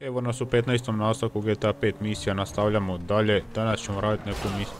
Evo nas u 15. nastavku GTA 5 misija, nastavljamo dalje. Danas ćemo raditi neku misiju.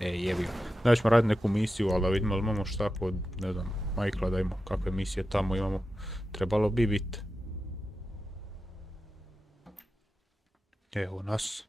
E, jebi. Danas ćemo raditi neku misiju, ali da vidimo da imamo šta kod, ne znam, Michaela da imamo kakve misije tamo imamo. Trebalo bi bit. Evo nas.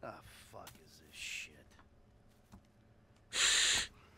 The fuck is this shit?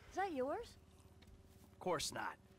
Is that yours? Of course not.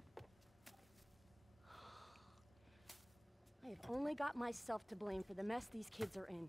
I have only got myself to blame for the mess these kids are in.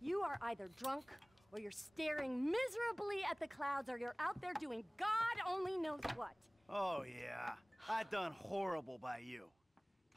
You are either drunk, or you're staring miserably at the clouds, or you're out there doing God only knows what. Oh yeah, I done horrible by you.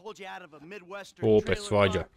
Pulled you out of a Midwestern Opet trailer park,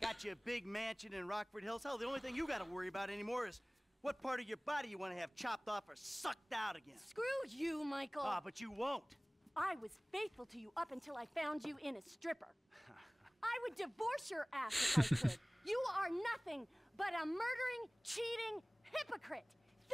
Got you a big mansion in Rockford Hills. Hell, the only thing you got to worry about anymore is what part of your body you want to have chopped off or sucked out again. Screw you, Michael. Ah, but you won't. I was faithful to you up until I found you in a stripper. I would divorce your ass if I could. You are nothing but a murdering, cheating hypocrite.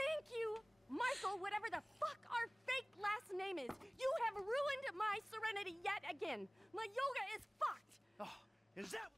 Thank you, Michael, whatever the fuck our fake last name is. You have ruined my serenity yet again. My yoga is fucked. Oh, is that?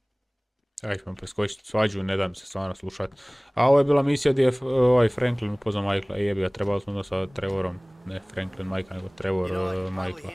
Aj ćemo preskočiti svađu, ne da mi se stvarno slušat. A ovo je bila misija gdje je f- ovaj Franklin upoznao Michaela. E jebi ga, trebali smo da sa Trevorom. Ne Franklin Michael, nego Trevor You know, I uh, Michaela.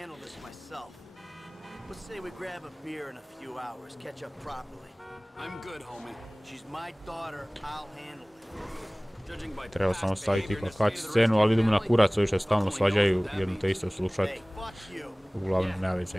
Say we grab a beer in a few hours, catch up properly. I'm good, homie. She's my daughter, I'll handle it. Treba samo staviti plakat scenu, ali idemo na kurac, ovi što stalno svađaju jednu te isto slušati. Uglavnom, ne već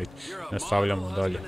Nastavljamo dalje.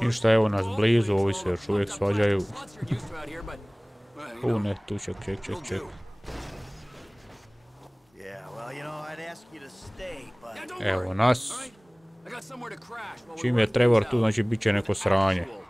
Ništa, evo nas blizu, ovi se još uvijek svađaju. U ne, tu ček, ček, ček, ček. Evo nas. Čim je Trevor tu, out. znači bit će neko sranje, Actual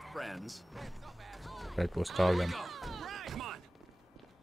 pretpostavljam. Go. Come on.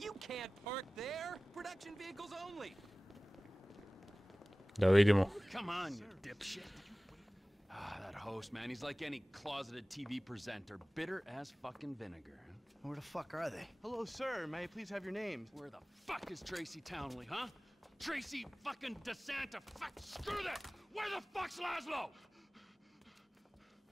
You can't park there. Production vehicles only. Da vidimo. Come on, you dipshit. Ah, that host, man, he's like any closeted TV presenter, bitter as fucking vinegar. where the fuck are they? Hello, sir. May I please have your names? Where the fuck is Tracy Townley, huh? Tracy fucking DeSanta. Fuck, screw that. Where the fuck's Lazlow?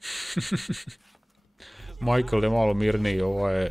Michael je malo mirniji, ovo je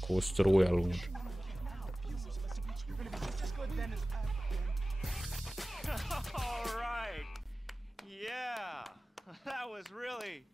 ko struja lud. All right. Yeah. That was really.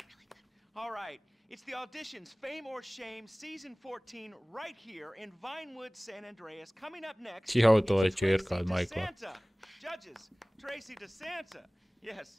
All right. It's the auditions Fame or Shame season 14 right here in Vinewood, San Andreas. Coming up next. Čija to je it's čerka Tracy od Michaela? Judges, Tracy DeSanta. Yes.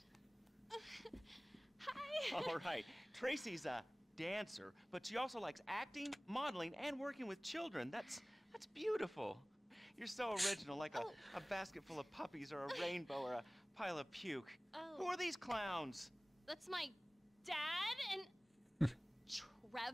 Hi. All right. Tracy's a dancer, but she also likes acting, modeling, and working with children. That's that's beautiful. You're so original, like Oh. a, a basket full of puppies or a rainbow or a pile of puke. Oh. Who Oh, are these clowns? that's my dad and Trevor?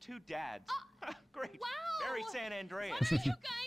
Two dads. Uh, Great. wow. Very San Andreas. What are you guys doing here? yeah.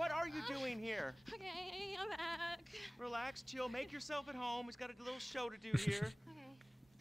What are you doing here? Okay, I'm back. Relax, chill, make yourself at home. He's got a little show to do here. Okay.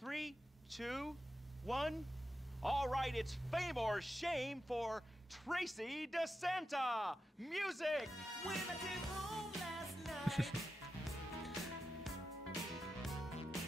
Three, two, one. All right, it's fame or shame for Tracy DeSanta. Music.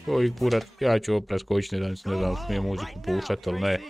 Oj kurat, ja ću ovo preskočiti, ne znam, ne znam, smije muziku puštat ili ne.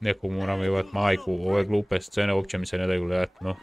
Nekog moram jebat majku, ove glupe scene uopće mi se ne daju gledat, no.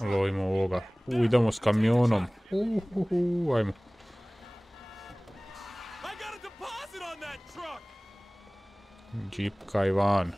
Lovimo ovoga. U, idemo s kamionom. Uh, uh, uh, ajmo. Jeep Kajvan.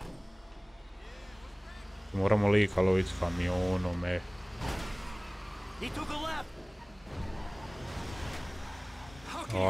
Moramo lika lovit s kamionom, e.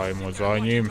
Ajmo za njim.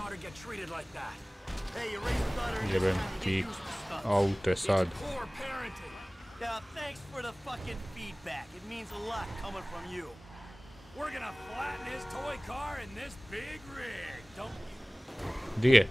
Jebem ti aute sad. Yeah, thanks for the fucking feedback. It means a lot coming from you. We're gonna flatten his toy car in this big rig, don't you? Di je?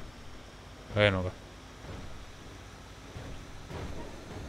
Eno ga.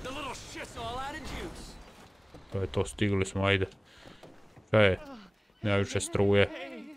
The little shit's all out of juice. To je to, stigli smo, ajde. Šta je? Nema više struje.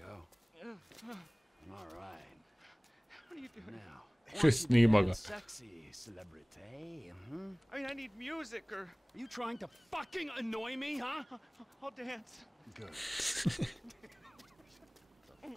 go. All right. what are you doing? Now. I Just want you to snima ga. dance Sexy celebrity. hmm I mean, I need music or Are you trying to fucking annoy me, huh? I'll dance. Good. all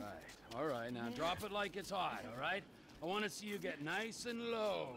right. All right. Now drop it like it's hot. All right. I want to see you get nice and low.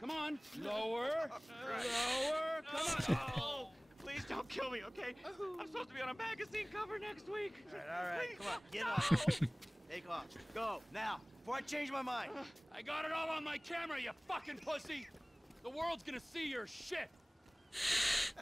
Come on. Lower. Lower. Come on. Oh, please don't kill me, okay? I'm supposed to be on a magazine cover next week. All right, Please, come on, get no. up. Take off. Go, now, before I change my mind. Uh, I got it all on my camera, you fucking pussy. The world's gonna see your shit.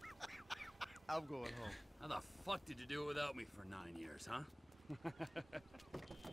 I'm going home. How the fuck did you do it without me for nine years, huh?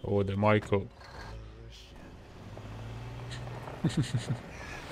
oh, the Michael. Oh,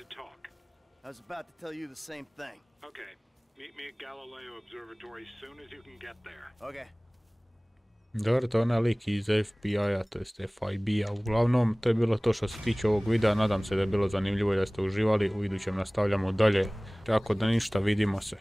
to talk. I was about to tell you the same thing. Okay. Meet me at Galileo Observatory soon as you can get there. Okay. Dobro, to je onaj lik iz FBI-a, to jest FIB-a. Uglavnom, to je bilo to što se tiče ovog videa. Nadam se da je bilo zanimljivo i da ste uživali. U idućem nastavljamo dalje. Ako da ništa, vidimo se.